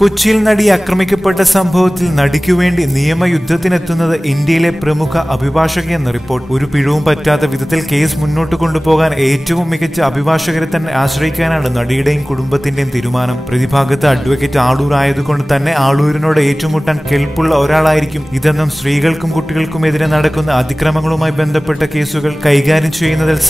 കൊച്ചിയിൽ നടി ആക്രമിക്കപ്പെട്ട സംഭവത്തിൽ നടിക്കു വേണ്ടി നിയമയുദ്ധത്തിനെത്തുന്നത് ഇന്ത്യയിലെ പ്രമുഖ അഭിഭാഷക എന്ന റിപ്പോർട്ട്. ഒരു പിഴവും പറ്റാത്ത വിധത്തിൽ കേസ് മുന്നോട്ട് കൊണ്ടുപോകാൻ ഏറ്റവും മികച്ച അഭിഭാഷകരെ തന്നെ ആശ്രയിക്കാനാണ് നടിയുടെയും കുടുംബത്തിന്റെയും തീരുമാനം. പ്രതിഭാഗത്ത് അഡ്വക്കേറ്റ് ആളൂർ ആയതുകൊണ്ട് തന്നെ ആളൂരിനോട് ഏറ്റുമുട്ടാൻ കെൽപ്പുള്ള ഒരാളായിരിക്കും. ഇതെന്നും സ്ത്രീകൾക്കും കുട്ടികൾക്കും എതിരെ നടക്കുന്ന അതിക്രമങ്ങളുമായി ബന്ധപ്പെട്ട കേസുകൾ കൈകാര്യം ചെയ്യുന്നതിൽ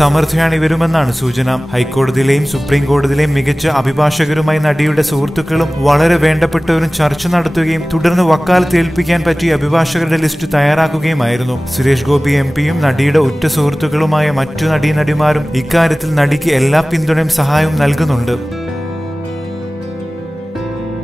സമർത്ഥയാണ് ഇവരുമെന്നാണ് സൂചന. ഹൈക്കോടതിയിലെയും സുപ്രീം കോടതിയിലെയും മികച്ച അഭിഭാഷകരുമായി നടിയുടെ സുഹൃത്തുക്കളും വളരെ വേണ്ടപ്പെട്ടവരും ചർച്ച നടത്തുകയും തുടർന്ന് വക്കാലത്ത് ഏൽപ്പിക്കാൻ പറ്റിയ അഭിഭാഷകരുടെ ലിസ്റ്റ് തയ്യാറാക്കുകയുമായിരുന്നു. സുരേഷ് ഗോപി എം പിയും നടിയുടെ ഉറ്റ സുഹൃത്തുക്കളുമായ മറ്റു നടീനടിമാരും ഇക്കാര്യത്തിൽ നടിക്ക് എല്ലാ പിന്തുണയും സഹായവും നൽകുന്നുണ്ട്.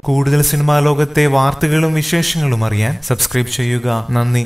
കൂടുതൽ സിനിമാ ലോകത്തെ വാർത്തകളും വിശേഷങ്ങളും അറിയാൻ സബ്സ്ക്രൈബ് ചെയ്യുക. നന്ദി.